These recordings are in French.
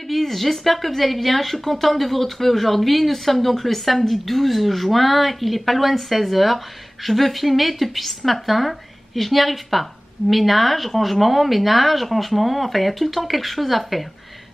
les bises, j'espère que vous allez bien, je suis contente de vous retrouver aujourd'hui. Nous sommes donc le samedi 12 juin, il est pas loin de 16h. Je veux filmer depuis ce matin et je n'y arrive pas. Ménage, rangement, ménage, rangement, enfin il y a tout le temps quelque chose à faire.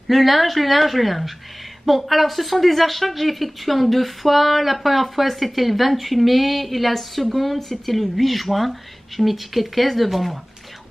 Le linge, le linge, le linge. Bon, alors ce sont des achats que j'ai effectués en deux fois. La première fois c'était le 28 mai et la seconde c'était le 8 juin. J'ai mes tickets de caisse devant moi.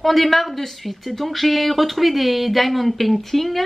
On démarre de suite. Donc j'ai retrouvé des diamond painting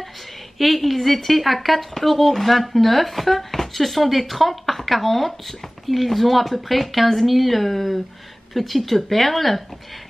et ils étaient à 4,29€. Ce sont des 30 par 40. Ils ont à peu près 15 000 euh, petites perles.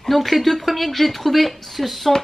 Donc les deux premiers que j'ai trouvés, ce sont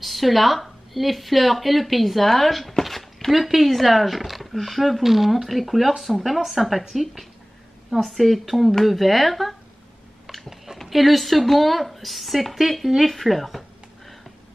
ceux-là, les fleurs et le paysage. Le paysage, je vous montre, les couleurs sont vraiment sympathiques dans ces tons bleu-vert. Et le second, c'était les fleurs.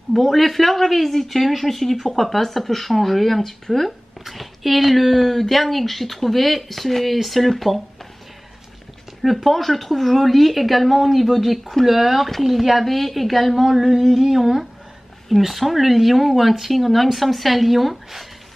Bon, les fleurs, j'avais hésité, mais je me suis dit pourquoi pas, ça peut changer un petit peu. Et le dernier que j'ai trouvé, c'est le pan. Le pan, je le trouve joli également au niveau des couleurs. Il y avait également le lion. Il me semble le lion ou un tigre. Non, il me semble c'est un lion.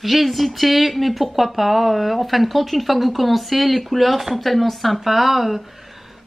J'ai hésité, mais pourquoi pas. Euh, en fin de compte, une fois que vous commencez, les couleurs sont tellement sympas. Euh,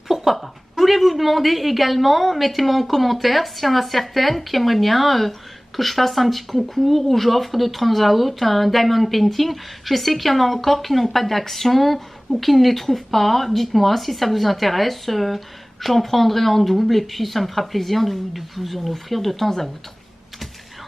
pourquoi pas. Je voulais vous demander également, mettez-moi en commentaire s'il y en a certaines qui aimeraient bien euh, que je fasse un petit concours où j'offre de temps à autre un diamond painting. Je sais qu'il y en a encore qui n'ont pas d'action ou qui ne les trouvent pas. Dites-moi si ça vous intéresse. Euh, j'en prendrai en double et puis ça me fera plaisir de, de vous en offrir de temps à autre.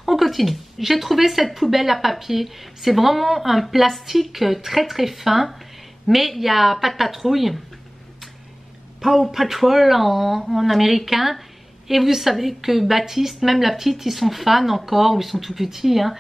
On continue. J'ai trouvé cette poubelle à papier. C'est vraiment un plastique très très fin. Mais il n'y a pas de patrouille. Paw Patrol en, américain. Et vous savez que Baptiste, même la petite, ils sont fans encore, ils sont tout petits. Hein.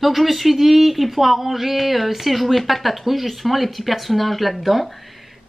Donc je me suis dit, il pourra ranger euh, ses jouets pas de patrouille, justement, les petits personnages là-dedans.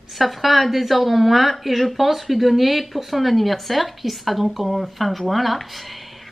Ça fera un désordre en moins et je pense lui donner pour son anniversaire, qui sera donc en fin juin là.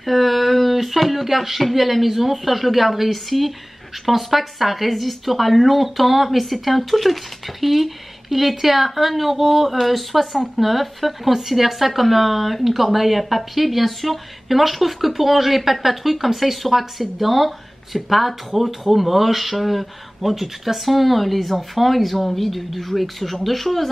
Euh, soit il le garde chez lui à la maison, soit je le garderai ici. Je pense pas que ça résistera longtemps, mais c'était un tout petit prix. Il était à 1,69€. Je considère ça comme une corbeille à papier, bien sûr. Mais moi, je trouve que pour ranger les pâtes patrouilles, comme ça, il saura que c'est dedans c'est pas trop trop moche. Euh, bon, de toute façon, euh, les enfants, ils ont envie de, jouer avec ce genre de choses.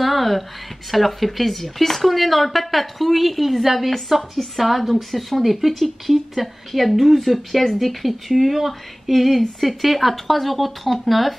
Hein, euh, ça leur fait plaisir. Puisqu'on est dans le pas de patrouille, ils avaient sorti ça. Donc, ce sont des petits kits qui a 12 pièces d'écriture. Et c'était à 3,39€.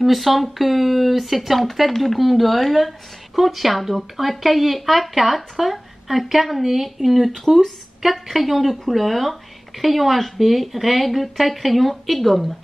Il me semble que c'était en tête de gondole. Contient donc un cahier A4, un carnet, une trousse, quatre crayons de couleur crayon HB, règles, taille crayon et gomme.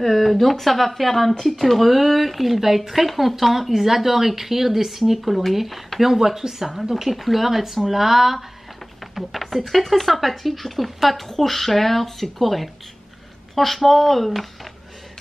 Euh, donc ça va faire un petit heureux, il va être très content, ils adorent écrire, dessiner, colorier. Mais on voit tout ça, hein. donc les couleurs elles sont là. C'est très très sympathique, je trouve pas trop cher, c'est correct. Franchement, euh,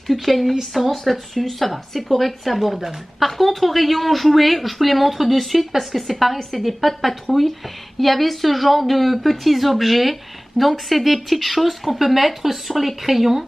vu qu'il y a une licence là-dessus, ça va, c'est correct, c'est abordable. Par contre, au rayon jouets, je vous les montre de suite parce que c'est pareil, c'est des pas de patrouille. Il y avait ce genre de petits objets. Donc c'est des petites choses qu'on peut mettre sur les crayons.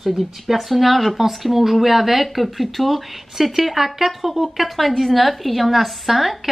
C'est des petits personnages, je pense qu'ils vont jouer avec plutôt. C'était à 4,99€ et il y en a 5.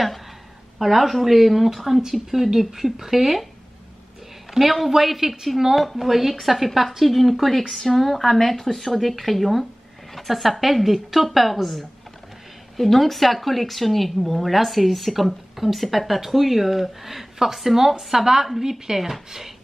Voilà, je vous les montre un petit peu de plus près. Mais on voit effectivement, vous voyez que ça fait partie d'une collection à mettre sur des crayons. Ça s'appelle des toppers. Et donc c'est à collectionner. Bon là c'est comme comme c'est pas de patrouille, euh, forcément ça va lui plaire.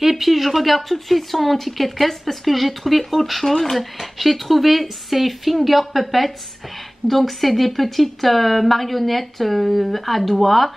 Et puis je regarde tout de suite sur mon ticket de caisse parce que j'ai trouvé autre chose. J'ai trouvé ces finger puppets. Donc c'est des petites euh, marionnettes euh, à doigts.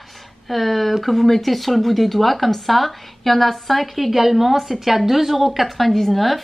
Que vous mettez sur le bout des doigts comme ça. Il y en a 5 également, c'était à 2,99€.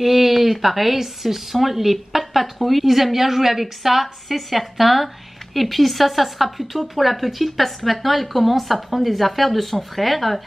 Et pareil, ce sont les pattes patrouilles. Ils aiment bien jouer avec ça, c'est certain. Et puis ça, ça sera plutôt pour la petite parce que maintenant elle commence à prendre des affaires de son frère.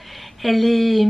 Elle est...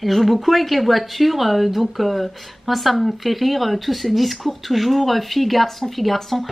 Elle joue beaucoup avec les voitures, euh, donc euh, moi ça me fait rire euh, tout ce discours toujours fille-garçon, fille-garçon.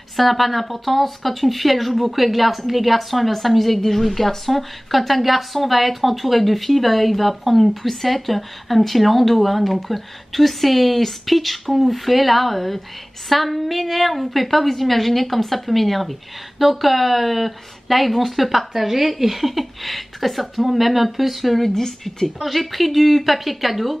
Ça n'a pas d'importance. Quand une fille, elle joue beaucoup avec les garçons, elle va s'amuser avec des jouets de garçons. Quand un garçon va être entouré de filles, il va prendre une poussette, un petit landau. Hein. Donc, euh, tous ces speeches qu'on nous fait là, euh, ça m'énerve. Vous pouvez pas vous imaginer comme ça peut m'énerver. Donc, euh, là, ils vont se le partager et très certainement même un peu se le disputer. J'ai pris du papier cadeau,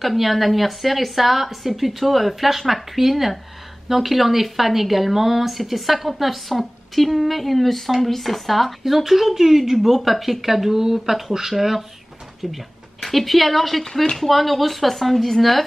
comme il y a un anniversaire, et ça, c'est plutôt Flash McQueen. Donc il en est fan également. C'était 59 centimes, il me semble, oui c'est ça. Ils ont toujours du, beau papier cadeau, pas trop cher, c'est bien. Et puis alors j'ai trouvé pour 1,79€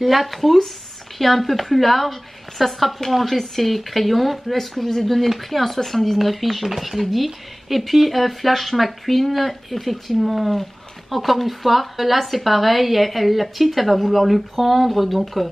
la trousse qui est un peu plus large. Ça sera pour ranger ses crayons. Est-ce que je vous ai donné le prix 1,79€ Oui, je, l'ai dit. Et puis euh, Flash McQueen, effectivement, encore une fois. Là c'est pareil, la petite elle va vouloir lui prendre, donc... Euh,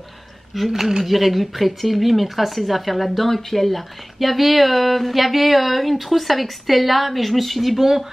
je, lui dirai de lui prêter. Lui mettra ses affaires là-dedans et puis elle là. Il y avait, euh, il y avait euh, une trousse avec Stella, mais je me suis dit bon,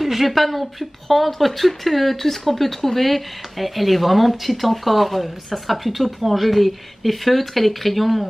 je vais pas non plus prendre tout, euh, tout ce qu'on peut trouver. Elle, est vraiment petite encore. ça sera plutôt pour ranger les, les feutres et les crayons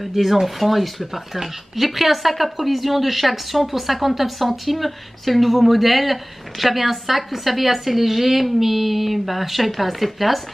des enfants ils se le partagent. J'ai pris un sac à provision de chez Action pour 59 centimes. C'est le nouveau modèle. J'avais un sac, vous savez, assez léger, mais bah, je n'avais pas assez de place.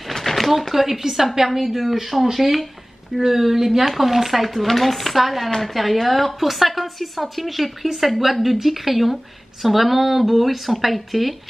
Donc, euh, et puis ça me permet de changer. les miens commencent à être vraiment sales à l'intérieur. Pour 56 centimes, j'ai pris cette boîte de 10 crayons. Ils sont vraiment beaux, ils sont pailletés.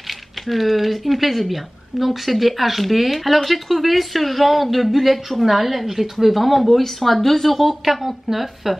Euh, ils me plaisaient bien donc c'est des HB. Alors j'ai trouvé ce genre de bullet journal, je les trouvais vraiment beaux, ils sont à 2,49€.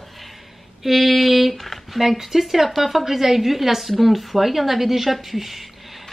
Et ben écoutez, c'était la première fois que je les avais vus la seconde fois, il y en avait déjà plus.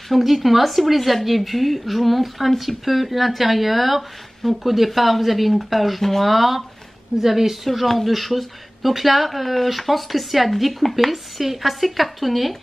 Donc dites-moi si vous les aviez vus, je vous montre un petit peu l'intérieur. Donc au départ, vous avez une page noire, vous avez ce genre de choses. Donc là, euh, je pense que c'est à découper, c'est assez cartonné.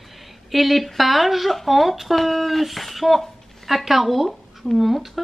Et les pages entre sont à carreaux, je vous montre.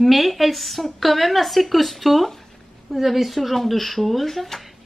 Mais elles sont quand même assez costauds. Vous avez ce genre de choses.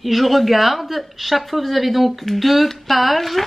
Et je regarde, chaque fois vous avez donc deux pages.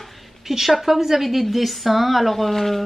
Puis chaque fois vous avez des dessins. Alors euh,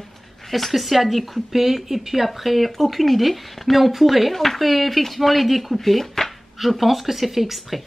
est-ce que c'est à découper? Et puis après, aucune idée. Mais on pourrait, on pourrait effectivement les découper. Je pense que c'est fait exprès.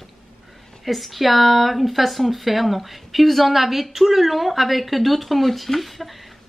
Est-ce qu'il y a une façon de faire? Non. Puis vous en avez tout le long avec d'autres motifs.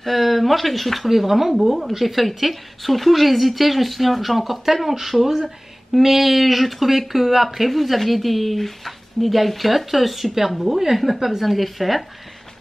Euh, moi, je, je trouvais vraiment beau. J'ai feuilleté. Surtout, j'ai hésité. Je me suis dit, j'ai encore tellement de choses. Mais je trouvais que après vous aviez des, des die cuts super beaux. Il n'y avait même pas besoin de les faire.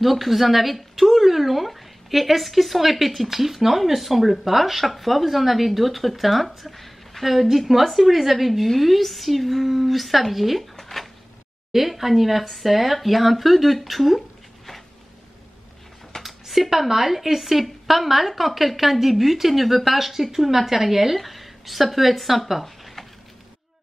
Donc, vous en avez tout le long. Et est-ce qu'ils sont répétitifs? Non, il ne me semble pas. Chaque fois, vous en avez d'autres teintes. Euh, dites-moi si vous les avez vus, si vous saviez. Et anniversaire, il y a un peu de tout c'est pas mal et c'est pas mal quand quelqu'un débute et ne veut pas acheter tout le matériel. Ça peut être sympa.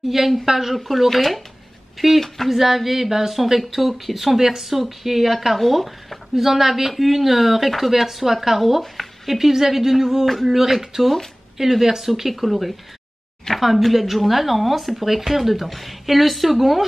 Il y a une page colorée. Puis vous avez ben, son recto son verso qui est à carreaux. Vous en avez une euh, recto verso à carreaux. Et puis vous avez de nouveau le recto et le verso qui est coloré. Enfin un bullet journal normalement c'est pour écrire dedans. Et le second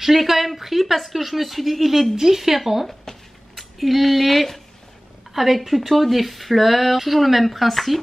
je l'ai quand même pris parce que je me suis dit il est différent il est avec plutôt des fleurs, toujours le même principe.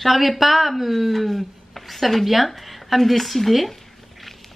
J'arrivais pas à me, vous savez bien, à me décider.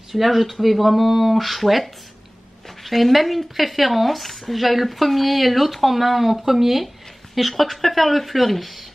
Celui-là, je trouvais vraiment chouette. J'avais même une préférence. J'avais le premier et l'autre en main en premier. Mais je crois que je préfère le fleuri.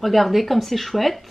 Regardez comme c'est chouette.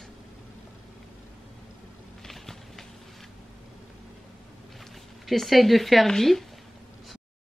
J'essaye de faire vite.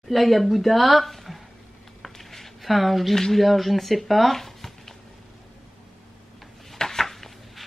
Là, il y a Bouddha. Enfin, je dis Bouddha, je ne sais pas.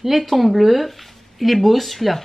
Les tons bleus. Il est beau celui-là.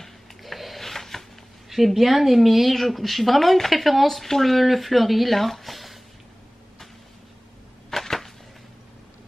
J'ai bien aimé. J'ai vraiment une préférence pour le, fleuri là.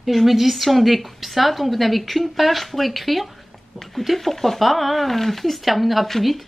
Et je me dis si on découpe ça, donc vous n'avez qu'une page pour écrire. Écoutez, pourquoi pas. Hein, il se terminera plus vite.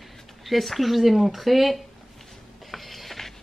J'ai ce que je vous ai montré.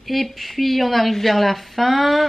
Et puis on arrive vers la fin.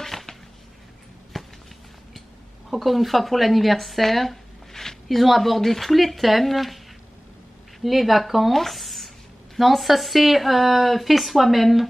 Encore une fois pour l'anniversaire. Ils ont abordé tous les thèmes. Les vacances. Non, ça c'est euh, fait soi-même.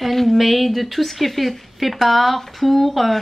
Handmade. Tout ce qui est fait, fait par, pour. Euh,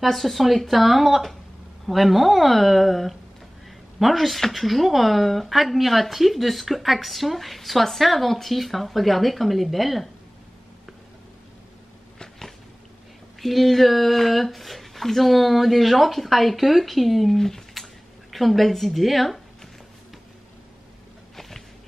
là ce sont les timbres. Vraiment euh, moi je suis toujours admirative de ce que Action soit assez inventif. Hein. Regardez comme elle est belle. Ils, ils ont des gens qui travaillent avec eux qui, qui ont de belles idées. Hein.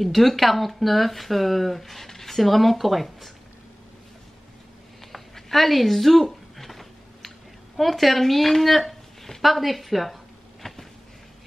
Et 2,49, euh, c'est vraiment correct. Allez, zou On termine par des fleurs.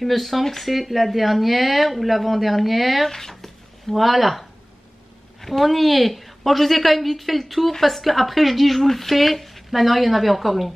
Il me semble que c'est la dernière ou l'avant-dernière. Voilà. On y est. Bon, je vous ai quand même vite fait le tour parce que après je dis je vous le fais. Maintenant, il y en avait encore une.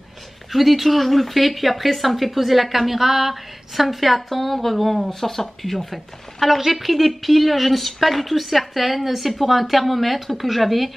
Je vous dis toujours je vous le fais, puis après ça me fait poser la caméra, ça me fait attendre, bon on s'en sort plus en fait. Alors j'ai pris des piles, je ne suis pas du tout certaine, c'est pour un thermomètre que j'avais.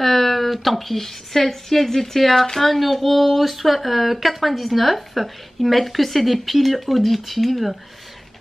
Euh, tant pis, celles-ci elles étaient à 1,99€. Ils mettent que c'est des piles auditives.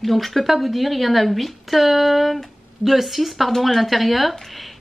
Donc je peux pas vous dire, il y en a 8, euh, de 6 pardon à l'intérieur.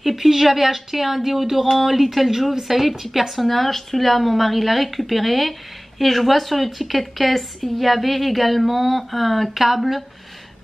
Et puis j'avais acheté un déodorant Little Joe, vous savez les petits personnages. Celui-là mon mari l'a récupéré. Et je vois sur le ticket de caisse, il y avait également un câble.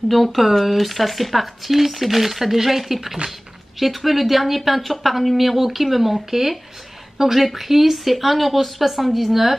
Donc euh, ça c'est parti, ça a déjà été pris. J'ai trouvé le dernier peinture par numéro qui me manquait. Donc je l'ai pris, c'est 1,79€.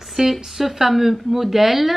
C'est ce fameux modèle.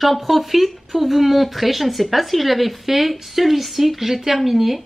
J'en profite pour vous montrer, je ne sais pas si je l'avais fait, celui-ci que j'ai terminé.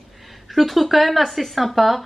Je le trouve quand même assez sympa.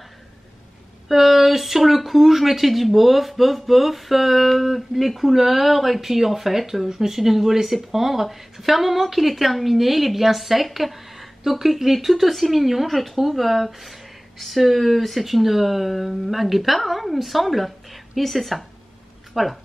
Euh, sur le coup, je m'étais dit bof, bof, bof, euh, les couleurs. Et puis en fait, euh, je me suis de nouveau laissé prendre. Ça fait un moment qu'il est terminé, il est bien sec. Donc il est tout aussi mignon, je trouve. C'est une un guépard, hein, il me semble. Oui, c'est ça. Voilà.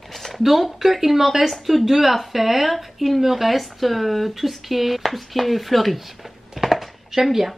Donc il m'en reste deux à faire. Il me reste tout ce qui est tout ce qui est fleuri. J'aime bien.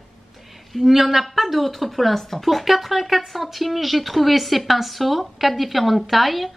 Il n'y en a pas d'autres pour l'instant. Pour 84 centimes, j'ai trouvé ces pinceaux, quatre différentes tailles.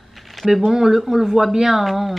Mais bon, on le, voit bien. Hein.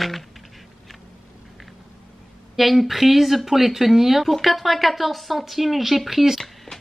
Il y a une prise pour les tenir. Pour 94 centimes, j'ai pris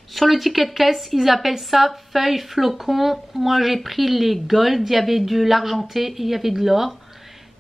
sur le ticket de caisse, ils appellent ça feuille flocon. Moi, j'ai pris les gold. Il y avait de l'argenté et il y avait de l'or.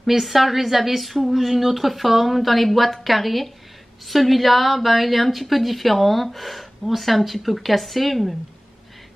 Mais ça, je les avais sous une autre forme, dans les boîtes carrées. Celui-là, ben, il est un petit peu différent. Bon, c'est un petit peu cassé, mais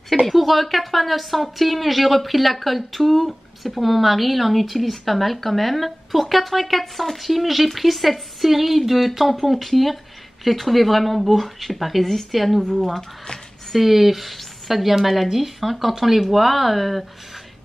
c'est bien. Pour 89 euh, centimes, j'ai repris de la colle tout. C'est pour mon mari, il en utilise pas mal quand même. Pour 84 centimes, j'ai pris cette série de tampons clear. Je l'ai trouvé vraiment beau. Je n'ai pas résisté à nouveau. Hein. C'est, Ça devient maladif. Hein. Quand on les voit, euh,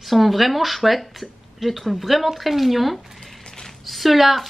ils sont vraiment chouettes. Je les trouve vraiment très mignons. Ceux-là,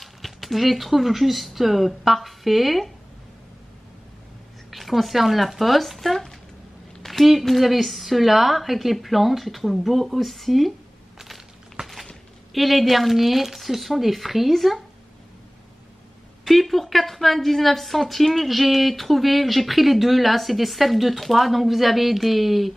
je les trouve juste euh, parfaits concerne la poste. Puis vous avez ceux-là avec les plantes, je les trouve beaux aussi. Et les derniers, ce sont des frises. Puis pour 99 centimes, j'ai trouvé, j'ai pris les deux là, c'est des sets de 3. Donc vous avez des,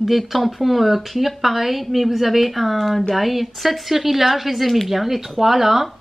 des tampons euh, clear pareil, mais vous avez un die. Cette série là, je les aimais bien, les trois là.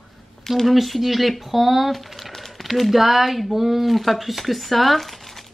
Donc je me suis dit je les prends. Le die, bon, pas plus que ça.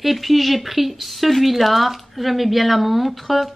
Et puis j'ai pris celui-là. J'aimais bien la montre.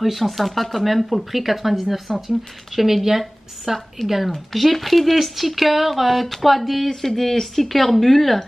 Oh, ils sont sympas quand même pour le prix 99 centimes. J'aimais bien ça également. J'ai pris des stickers 3D. Euh, C'est des stickers bulles.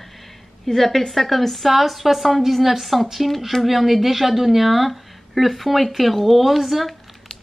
Ils appellent ça comme ça. 79 centimes. Je lui en ai déjà donné un. Le fond était rose.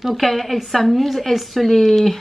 Donc elle s'amuse. Elle se les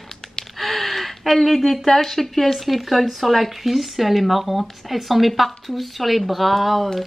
elle les détache et puis elle se les colle sur la cuisse. Elle est marrante. Elle s'en met partout sur les bras. Euh,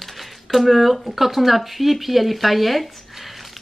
comme euh, quand on appuie et puis il y a les paillettes.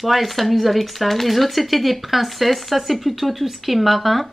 Elle s'amuse avec ça. Les autres, c'était des princesses. Ça, c'est plutôt tout ce qui est marin.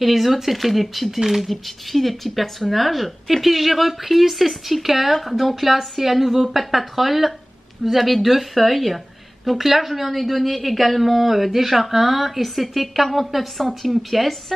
Et les autres, c'était des petites, des, petites filles, des petits personnages. Et puis, j'ai repris ces stickers. Donc là, c'est à nouveau pas de patrol. Vous avez deux feuilles. Donc là, je lui en ai donné également euh, déjà un. Et c'était 49 centimes pièce.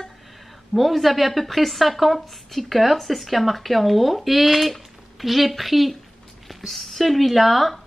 Bon, vous avez à peu près 50 stickers, c'est ce qui a marqué en haut. Et j'ai pris celui-là.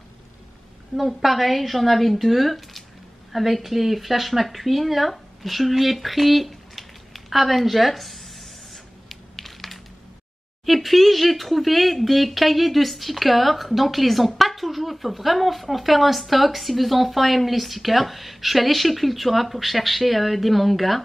Donc pareil, j'en avais deux avec les Flash McQueen là. Je lui ai pris Avengers. Et puis j'ai trouvé des cahiers de stickers. Donc ils les ont pas toujours. Il faut vraiment en faire un stock si vos enfants aiment les stickers. Je suis allée chez Cultura pour chercher euh, des mangas.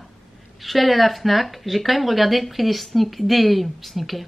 Je suis allée à la FNAC, j'ai quand même regardé le prix des, des sneakers.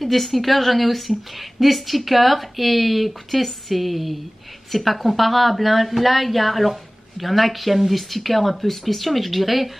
Des sneakers, j'en ai aussi. Des stickers et écoutez, c'est pas comparable. Hein. Là, il y a... Alors, il y en a qui aiment des stickers un peu spéciaux, mais je dirais...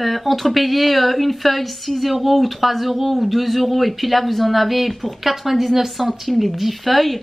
Euh, entre payer euh, une feuille 6 euros ou 3 euros ou 2 euros et puis là vous en avez pour 99 centimes les 10 feuilles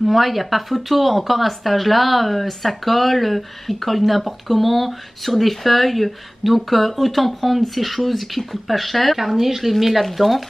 moi, il n'y a pas photo. Encore à cet âge-là, euh, ça colle. Euh, il colle n'importe comment sur des feuilles. Donc, euh, autant prendre ces choses qui coûtent pas cher. Carnet, je les mets là-dedans.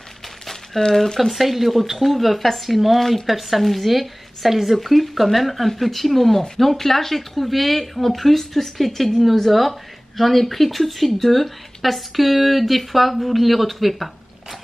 comme ça, ils les retrouvent facilement. Ils peuvent s'amuser. Ça les occupe quand même un petit moment. Donc là, j'ai trouvé en plus tout ce qui était dinosaures. J'en ai pris tout de suite deux parce que des fois, vous ne les retrouvez pas.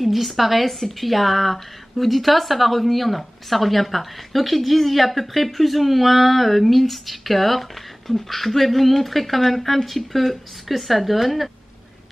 Ils disparaissent et puis il y a vous dites, oh, ça va revenir. Non, ça revient pas. Donc, ils disent, il y a à peu près plus ou moins 1000 euh, stickers. Donc, je vais vous montrer quand même un petit peu ce que ça donne.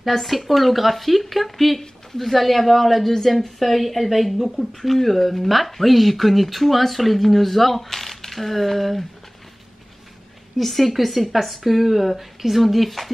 Là, c'est holographique. Puis, vous allez avoir la deuxième feuille. Elle va être beaucoup plus euh, mat. Oui, j'y connais tout hein, sur les dinosaures. Euh, il sait que c'est parce que qu'ils ont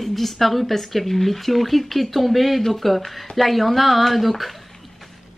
disparu parce qu'il y avait une météorite qui est tombée. Donc là, il y en a. Hein, donc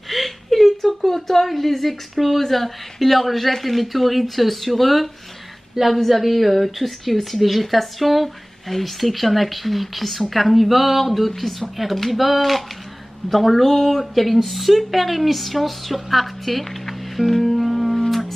il est tout content, il les explose, il leur jette les météorites sur eux. Là, vous avez euh, tout ce qui est aussi végétation. Euh, il sait qu'il y en a qui, sont carnivores, d'autres qui sont herbivores. Dans l'eau, il y avait une super émission sur Arte. Hum,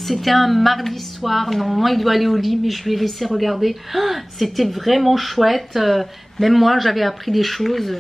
c'était un mardi soir. Normalement, il doit aller au lit, mais je lui ai laissé regarder. Ah, c'était vraiment chouette. Euh, même moi, j'avais appris des choses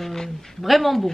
vraiment beaux.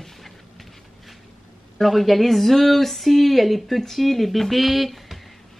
Alors il y a les œufs aussi, il y a les petits, les bébés.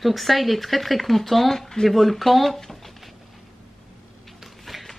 Donc ça, il est très très content. Les volcans.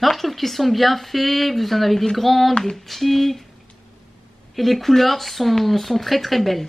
Non, je trouve qu'ils sont bien faits. Vous en avez des grands, des petits. Et les couleurs sont, très très belles.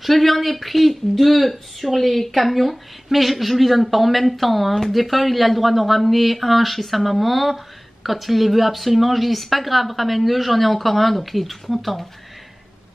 Je lui en ai pris deux sur les camions. Mais je ne lui donne pas en même temps. Hein. Des fois, il a le droit d'en ramener un chez sa maman. Quand il les veut absolument, je dis c'est pas grave, ramène-le, j'en ai encore un. Donc il est tout content.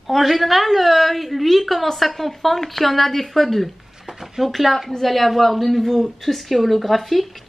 En général, euh, lui commence à comprendre qu'il y en a des fois deux. Donc là, vous allez avoir de nouveau tout ce qui est holographique,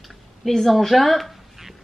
les engins,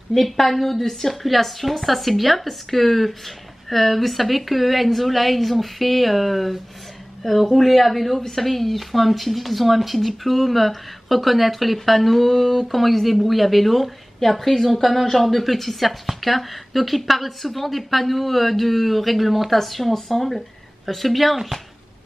les panneaux de circulation. Ça, c'est bien parce que euh, vous savez que Enzo, là, ils ont fait euh, rouler à vélo. Vous savez, ils, font un petit, ils ont un petit diplôme, reconnaître les panneaux, comment ils se débrouillent à vélo. Et après, ils ont comme un genre de petit certificat. Donc, ils parlent souvent des panneaux de réglementation ensemble. Euh, c'est bien,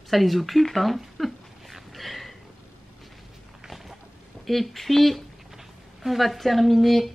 ça les occupe. Hein. Et puis, on va terminer.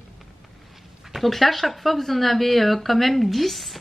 Donc là, chaque fois, vous en avez euh, quand même 10.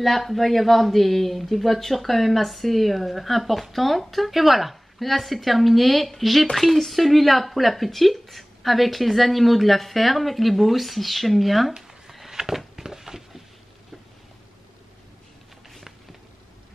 Là, il va y avoir des, voitures quand même assez euh, importantes. Et voilà, là c'est terminé. J'ai pris celui-là pour la petite, avec les animaux de la ferme. Il est beau aussi, j'aime bien.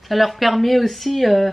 Ça leur permet aussi euh,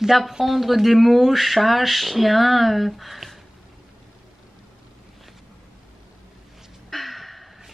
d'apprendre des mots, chat, chien. Euh.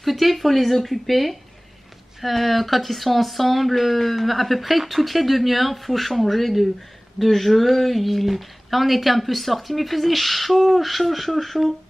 Écoutez, il faut les occuper. Euh, quand ils sont ensemble, à peu près toutes les demi-heures, faut changer de, jeu. Là, on était un peu sortis, mais il faisait chaud, chaud, chaud, chaud.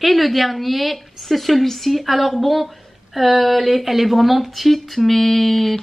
Et le dernier, c'est celui-ci. Alors bon, euh, elle, est, vraiment petite, mais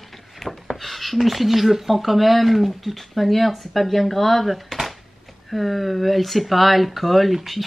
je me suis dit je le prends quand même. De toute manière, c'est pas bien grave. Euh, elle sait pas, elle colle et puis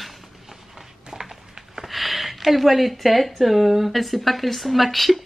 elle voit les têtes. Euh, elle sait pas qu'elles sont maquillées.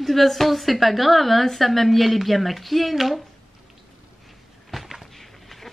De toute façon, c'est pas grave. Hein, sa mamie, elle est bien maquillée, non?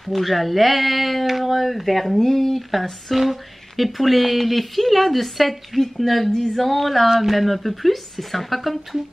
Rouge à lèvres, vernis, pinceau. Mais pour les, filles là de 7, 8, 9, 10 ans, là, même un peu plus, c'est sympa comme tout.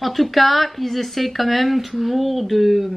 En tout cas, ils essaient quand même toujours de,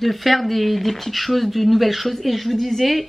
de faire des, petites choses, de nouvelles choses. Et je vous disais,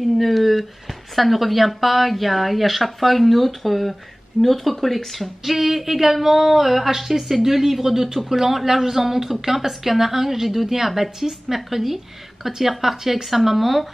ça ne revient pas, il y a, il chaque fois une autre, une autre collection. J'ai également euh, acheté ces deux livres d'autocollants. Là, je vous en montre qu'un parce qu'il y en a un que j'ai donné à Baptiste mercredi quand il est reparti avec sa maman.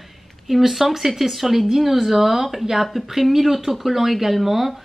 Il me semble que c'était sur les dinosaures. Il y a à peu près 1000 autocollants également.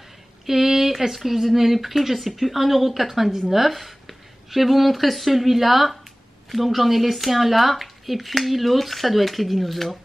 Et est-ce que je vous ai donné les prix? Je ne sais plus. 1,99€. Je vais vous montrer celui-là. Donc j'en ai laissé un là. Et puis l'autre, ça doit être les dinosaures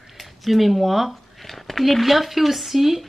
de mémoire. Il est bien fait aussi.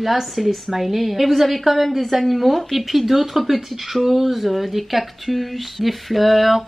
Là, c'est les smileys. Et vous avez quand même des animaux. Et puis d'autres petites choses. euh, Des cactus, des fleurs.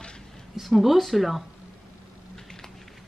Ils sont beaux ceux-là.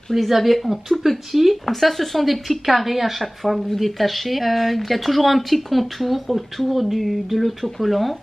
Vous les avez en tout petit. Donc ça, ce sont des petits carrés à chaque fois que vous détachez. Euh, Il y a toujours un petit contour autour de l'autocollant.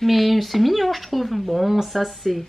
Mais c'est mignon, je trouve. Bon, ça, c'est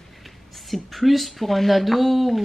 plus pour un ado.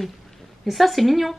Ça, c'est mignon.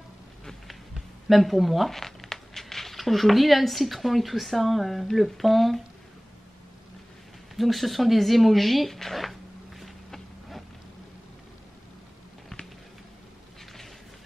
Même pour moi. Je trouve joli, là, le citron et tout ça. euh, le pan. Donc, ce sont des emojis.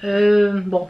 Euh, bon.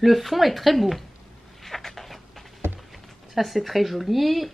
Le fond est très beau. Ça, c'est très joli.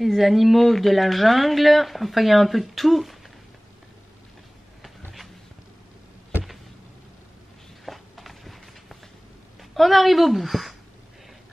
Les animaux de la jungle. Enfin, il y a un peu de tout. On arrive au bout.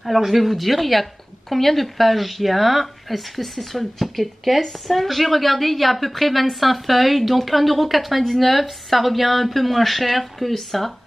Alors, je vais vous dire, il y a combien de pages il y a? Est-ce que c'est sur le ticket de caisse? J'ai regardé, il y a à peu près 25 feuilles. Donc, 1,99€, ça revient un peu moins cher que ça.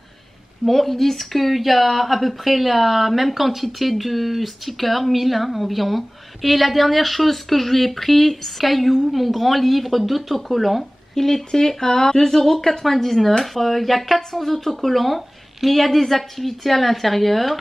Bon, ils disent qu'il y a à peu près la même quantité de stickers, 1000 hein, environ. Et la dernière chose que je lui ai pris, c'est Caillou, mon grand livre d'autocollants. Il était à 2,99€. Euh, il y a 400 autocollants, mais il y a des activités à l'intérieur.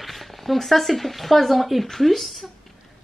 Donc ça, c'est pour 3 ans et plus.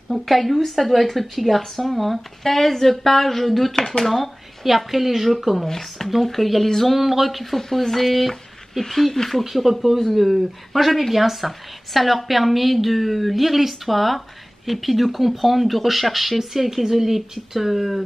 Donc Caillou, ça doit être le petit garçon. Hein. 16 pages d'autocollants et après les jeux commencent. Donc euh, il y a les ombres qu'il faut poser. Et puis il faut qu'ils reposent le... Moi j'aimais bien ça. Ça leur permet de lire l'histoire et puis de comprendre, de rechercher. C'est avec les, petites euh,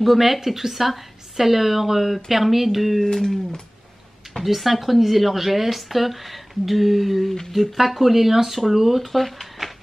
gommettes et tout ça. Ça leur euh, permet de, de synchroniser leurs gestes, de ne pas coller l'un sur l'autre.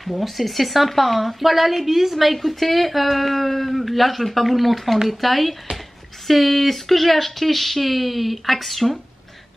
Bon, c'est c'est sympa. hein. Voilà les bises. Bah écoutez, euh, là je ne vais pas vous le montrer en détail. C'est ce que j'ai acheté chez Action.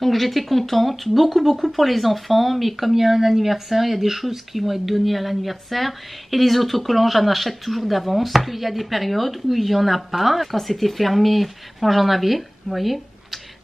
Donc j'étais contente, beaucoup beaucoup pour les enfants, mais comme il y a un anniversaire, il y a des choses qui vont être données à l'anniversaire. Et les autocollants, j'en achète toujours d'avance. Il y a des périodes où il n'y en a pas. Quand c'était fermé, moi j'en avais, vous voyez.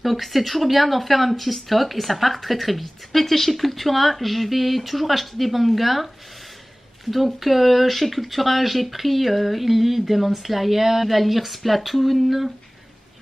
Donc c'est toujours bien d'en faire un petit stock et ça part très très vite. J'étais chez Cultura, je vais toujours acheter des mangas. Donc euh, chez Cultura, j'ai pris, euh, il lit Demon Slayer, il va lire Splatoon,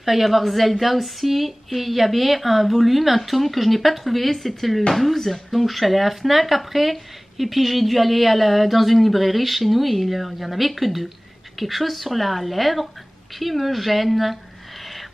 il va y avoir Zelda aussi. Et il y avait un volume, un tome que je n'ai pas trouvé, c'était le 12. Donc je suis allée à FNAC après. Et puis j'ai dû aller dans une librairie chez nous et il n'y en avait que deux. Quelque chose sur la lèvre qui me gêne.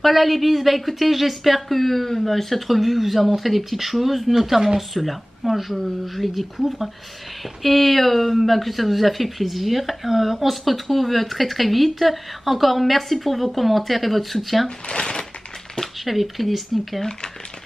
Voilà les bises, bah écoutez, j'espère que bah, cette revue vous a montré des petites choses, notamment ceux-là. Je, les découvre et euh, bah, que ça vous a fait plaisir. Euh, on se retrouve très très vite. Encore merci pour vos commentaires et votre soutien. J'avais pris des sneakers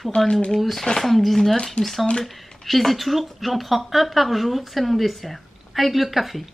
pour 1,79€ il me semble. Je les ai toujours, j'en prends un par jour, c'est mon dessert. Avec le café.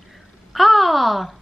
Ah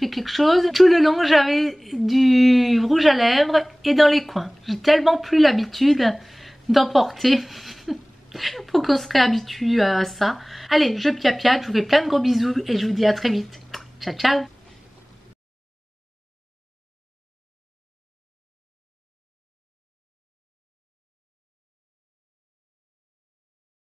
J'ai quelque chose. Tout le long, j'avais du rouge à lèvres et dans les coins. J'ai tellement plus l'habitude d'en porter. Faut qu'on se réhabitue à ça. Allez, je piapiate, je vous fais plein de gros bisous et je vous dis à très vite. Ciao, ciao